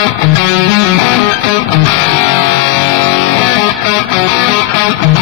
Thank you.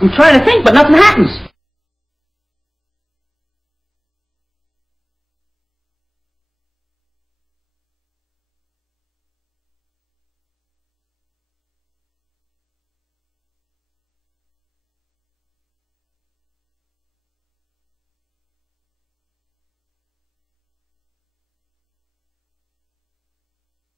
I'm trying to think, but nothing happens.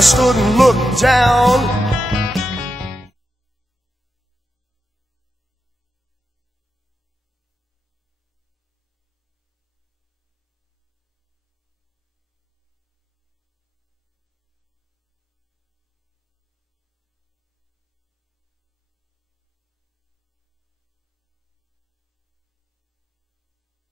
I stood and looked down.